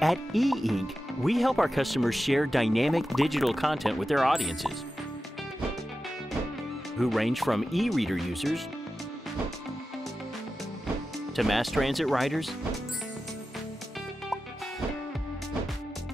At e-ink, we help our customers share dynamic digital content with their audiences, who range from e-reader users to mass transit riders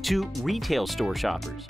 to retail store shoppers.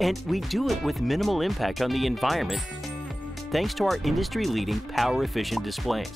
And we do it with minimal impact on the environment thanks to our industry-leading power-efficient displays.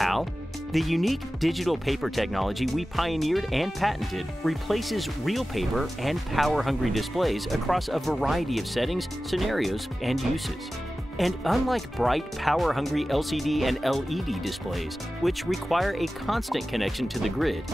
How? The unique digital paper technology we pioneered and patented replaces real paper and power-hungry displays across a variety of settings, scenarios, and uses. And unlike bright, power-hungry LCD and LED displays, which require a constant connection to the grid,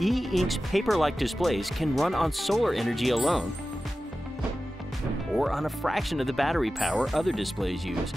e-ink's paper-like displays can run on solar energy alone or on a fraction of the battery power other displays use,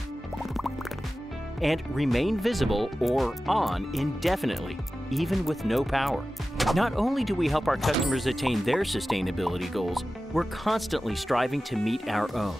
and remain visible or on indefinitely, even with no power. Not only do we help our customers attain their sustainability goals, we're constantly striving to meet our own.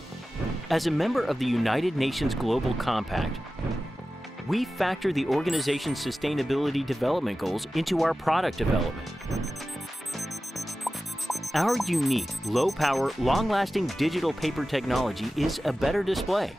As a member of the United Nations Global Compact, we factor the organization's sustainability development goals into our product development. Our unique, low-power, long-lasting digital paper technology is a better display.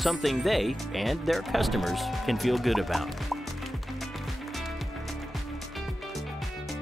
Something they and their customers can feel good about.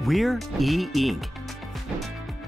We're e-ink.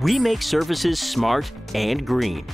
We make services smart and green.